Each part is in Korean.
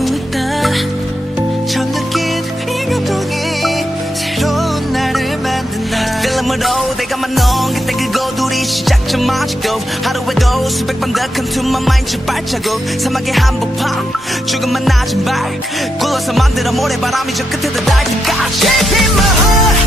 느끼고 있다. 처음 느낀 이 감동이 새로운 나를 만든다. 필름으로 내가만 넣은 그때 그 고둘이 시작점 마치고 하루에도 수백 번더큰 틈만 마인드 발자국 사막의 한복판 죽음만 낮은 발 굴러서 만들어 모래바람이 저 끝에도 닿을 때까지. In my heart,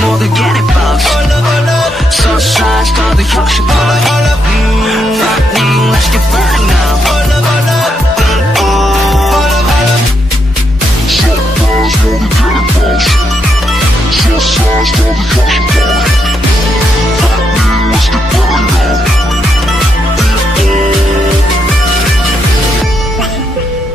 more than getting. it.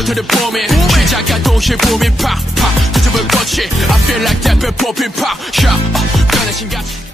Yeah, 터트려 봄이 시작과 도시 봄이 팍팍 터져볼 것이 I feel like that 배 뽑힌 팍 Yeah, 변해신 같이